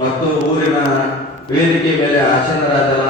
ಮತ್ತು ಊರಿನ ವೇದಿಕೆ ಮೇಲೆ ಆಸೀನರಾದಲ್ಲ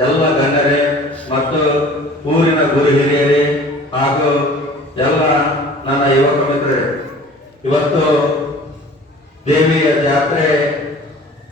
ಎಲ್ಲ ಗಣ್ಯರೇ ಮತ್ತು ಊರಿನ ಗುರು ಹಿರಿಯರೇ ಹಾಗೂ ಎಲ್ಲ ನನ್ನ ಯುವಕ ಮಿತ್ರರೇ ಇವತ್ತು ದೇವಿಯ ಜಾತ್ರೆ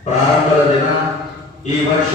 ಪ್ರಾರಂಭದ ದಿನ. ಈ ವರ್ಷ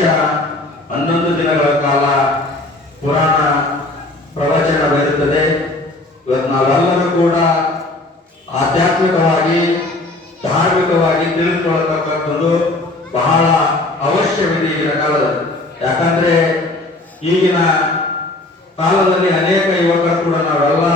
ಹನ್ನೊಂದು ದಿನಗಳ ಕಾಲ ಪುರಾಣ ಪ್ರವಚನ ಬರುತ್ತದೆ ನಾವೆಲ್ಲರೂ ಕೂಡ ಆಧ್ಯಾತ್ಮಿಕವಾಗಿ ಧಾರ್ಮಿಕವಾಗಿ ತಿಳಿದುಕೊಳ್ಳತಕ್ಕಂಥದ್ದು ಬಹಳ ಅವಶ್ಯವಿದೆ ಈಗಿನ ಕಾಲದಲ್ಲಿ. ಯಾಕಂದ್ರೆ ಈಗಿನ ಕಾಲದಲ್ಲಿ ಅನೇಕ ಯುವಕರು ಕೂಡ ನಾವೆಲ್ಲ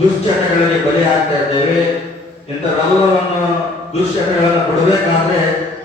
ದುಶ್ಚಟಗಳಿಗೆ ಬಲಿಯಾಗ್ತಾ ಇದ್ದೇವೆ. ಇಂಥವೆಲ್ಲವನ್ನು ದುಶ್ಚಟಗಳನ್ನು ಬಿಡಬೇಕಾದ್ರೆ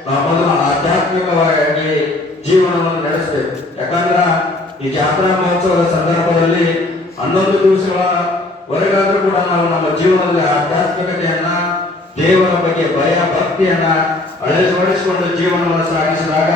ನಾವು ಮೊದಲು ಆಧ್ಯಾತ್ಮಿಕವಾಗಿ ಜೀವನವನ್ನು ನಡೆಸಬೇಕು. ಯಾಕಂದ್ರೆ ಈ ಜಾತ್ರಾ ಮಹೋತ್ಸವದ ಸಂದರ್ಭದಲ್ಲಿ ಹನ್ನೊಂದು ದಿವಸಗಳ ವರೆಗಾದ್ರೂ ಕೂಡ ನಾವು ನಮ್ಮ ಜೀವನದಲ್ಲಿ ಆಧ್ಯಾತ್ಮಿಕತೆಯನ್ನ ದೇವರ ಬಗ್ಗೆ ಭಯ, ಭಕ್ತಿಯನ್ನ ಅಳವಡಿಸಿಕೊಂಡು ಜೀವನವನ್ನು ಸಾಗಿಸಿದಾಗ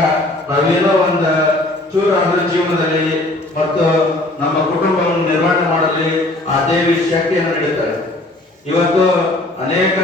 ನಾವೇನೋ ಒಂದು ಚೂರಾದ ಜೀವನದಲ್ಲಿ ಮತ್ತು ನಮ್ಮ ಕುಟುಂಬವನ್ನು ನಿರ್ವಹಣೆ ಮಾಡಲಿ, ಆ ದೇವಿ ಶಕ್ತಿಯನ್ನು ನೀಡುತ್ತಾರೆ. ಇವತ್ತು ಅನೇಕ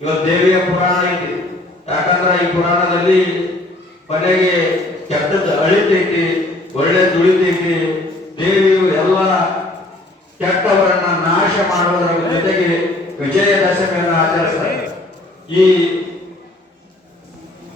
ಇವತ್ತು ದೇವಿಯ ಪುರಾಣ ಐತಿ. ಯಾಕಂದ್ರೆ ಈ ಪುರಾಣದಲ್ಲಿ ಕೊನೆಗೆ ಕೆಟ್ಟದ್ದು ಅಳಿತೈತಿ ಒಳ್ಳೆ ದುಳಿತೈತಿ ದೇವಿಯು ಎಲ್ಲ ಕೆಟ್ಟವರನ್ನ ನಾಶ ಮಾಡುವುದರ ಜೊತೆಗೆ ವಿಜಯದಶಮಿಯನ್ನು ಆಚರಿಸ್ತಾರೆ. ಈ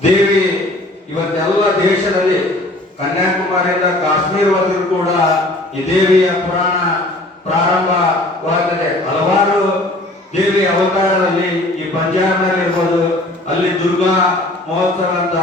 ದೇವಿ ಇವತ್ತೆಲ್ಲ ದೇಶದಲ್ಲಿ ಕನ್ಯಾಕುಮಾರಿಯಿಂದ ಕಾಶ್ಮೀರವರೆಗೂ ಕೂಡ ಈ ದೇವಿಯ ಪುರಾಣ ಪ್ರಾರಂಭವಾಗಿದೆ ಹಲವಾರು ದೇವಿ ಅವತಾರದಲ್ಲಿ ಈ ಪಂಜಾಬ್ನಲ್ಲಿ ಇರ್ಬೋದು, ಅಲ್ಲಿ ದುರ್ಗಾ ಮಹೋತ್ಸವ ಅಂತ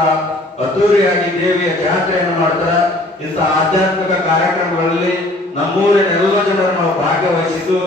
ಅದ್ದೂರಿಯಾಗಿ ದೇವಿಯ ಜಾತ್ರೆಯನ್ನು ಮಾಡ್ತಾರೆ. ಇಂತಹ ಆಧ್ಯಾತ್ಮಿಕ ಕಾರ್ಯಕ್ರಮಗಳಲ್ಲಿ ನಮ್ಮೂರಿನ ಎಲ್ಲ ಜನರನ್ನು ಭಾಗವಹಿಸಿದ್ದು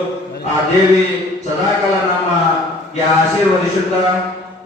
ಆ ದೇವಿ ಸದಾಕಾಲ ನಮ್ಮ ಆಶೀರ್ವದಿಸುತ್ತ,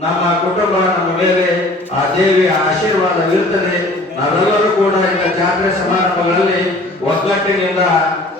ನಮ್ಮ ಕುಟುಂಬ ನಮ್ಮ ಮೇಲೆ ಆ ದೇವಿಯ ಆಶೀರ್ವಾದವಿರುತ್ತದೆ. ನಾವೆಲ್ಲರೂ ಕೂಡ ಈಗ ಜಾತ್ರೆ ಸಮಾರಂಭಗಳಲ್ಲಿ ಒಗ್ಗಟ್ಟಿನಿಂದ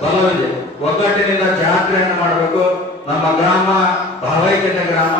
ಬಲವಿದೆ. ಒಗ್ಗಟ್ಟಿನಿಂದ ಜಾತ್ರೆಯನ್ನು ಮಾಡಬೇಕು. ನಮ್ಮ ಗ್ರಾಮ, ಭಾವೈಕ್ಯತೆ ಗ್ರಾಮ,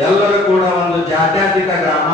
ಎಲ್ಲರೂ ಕೂಡ ಒಂದು ಜಾತ್ಯತೀತ ಗ್ರಾಮ.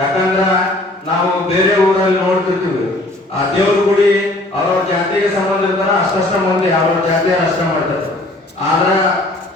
ಯಾಕಂದ್ರ ನಾವು ಬೇರೆ ಊರಲ್ಲಿ ನೋಡ್ತಿರ್ತೀವಿ. ಆ ದೇವ್ರ ಗುಡಿ ಅವರ ಜಾತಿಗೆ ಸಂಬಂಧ ಇರ್ತಾರ ಅಷ್ಟಷ್ಟ ಮಂದಿ ಅವ್ರ ಜಾತಿಯ ಅಷ್ಟ ಮಾಡ್ತಾರೆ. ಆದ್ರ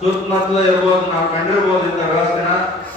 ಸುತ್ತಮುತ್ತಲು ಇರ್ಬೋದು, ನಾವು ಕಂಡಿರ್ಬೋದು ಇಂಥ ವ್ಯವಸ್ಥೆನ.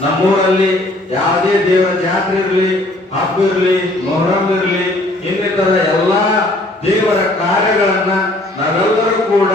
ನಮ್ಮೂರಲ್ಲಿ ಯಾವುದೇ ದೇವರ ಜಾತ್ರೆ ಇರಲಿ, ಹಬ್ಬ ಇರಲಿ, ಮೊಹರಂ ಇರಲಿ, ಇನ್ನಿತರ ಎಲ್ಲಾ ದೇವರ ಕಾರ್ಯಗಳನ್ನ ನಾವೆಲ್ಲರೂ ಕೂಡ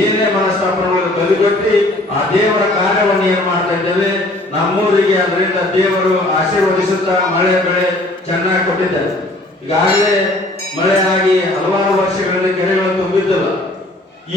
ಏನೇ ಮನಸ್ಸಾಪನಗಳು ಕಲಿಗೊಟ್ಟಿ ಆ ದೇವರ ಕಾರ್ಯವನ್ನು ಏನ್ ಮಾಡ್ತಾ ಇದ್ದೇವೆ? ನಮ್ಮೂರಿಗೆ ಅದರಿಂದ ದೇವರು ಆಶೀರ್ವದಿಸುತ್ತಾ ಮಳೆ ಬೆಳೆ ಚೆನ್ನಾಗಿ ಕೊಟ್ಟಿದ್ದಾರೆ. ಈಗಾಗಲೇ ಮಳೆ ಆಗಿ ಹಲವಾರು ವರ್ಷಗಳಲ್ಲಿ ಕೆರೆಗಳು ತುಂಬಿದ್ದಲ್ಲ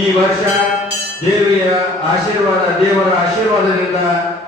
ಈ ವರ್ಷ ದೇವಿಯ ಆಶೀರ್ವಾದ, ದೇವರ ಆಶೀರ್ವಾದದಿಂದ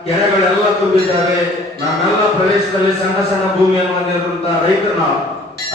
ಕೆರೆಗಳೆಲ್ಲ ತುಂಬಿದ್ದಾವೆ. ನಮ್ಮೆಲ್ಲ ಪ್ರದೇಶದಲ್ಲಿ ಸಣ್ಣ ಸಣ್ಣ ಭೂಮಿಯನ್ನು ಹೊಂದಿರುವಂತಹ ರೈತರು ನಾವು.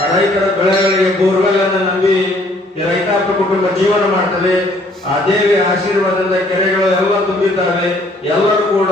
ಆ ರೈತರ ಬೆಳೆಗಳಿಗೆ ಬೋರ್ವೆಲ್ ಅನ್ನು ನಂಬಿ ರೈತಾಪಿ ಕುಟುಂಬ ಜೀವನ ಮಾಡ್ತದೆ. ಆ ದೇವಿಯ ಆಶೀರ್ವಾದದಿಂದ ಕೆರೆಗಳು ಎಲ್ಲ ತುಂಬಿದ್ದಾವೆ. ಎಲ್ಲರೂ ಕೂಡ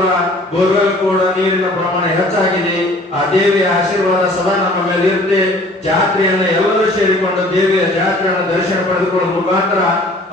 ಬೋರ್ವೆಲ್ ಕೂಡ ನೀರಿನ ಪ್ರಮಾಣ ಹೆಚ್ಚಾಗಿದೆ. ಆ ದೇವಿಯ ಆಶೀರ್ವಾದ ಸದಾ ನಮ್ಮ ಮೇಲೆ ಇರುತ್ತೆ ಜಾತ್ರೆಯನ್ನು ಎಲ್ಲರೂ ಸೇರಿಕೊಂಡು ದೇವಿಯ ಜಾತ್ರೆಯನ್ನು ದರ್ಶನ ಪಡೆದುಕೊಳ್ಳುವ ಮುಖಾಂತರ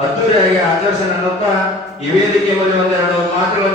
ಅದ್ದೂರಿಯಾಗಿ ಆಚರಿಸೋಣ ಅನ್ನುತ್ತಾ ಈ ವೇದಿಕೆ ಮೇಲೆ ಒಂದೆರಡು ಮಾತುಗಳನ್ನು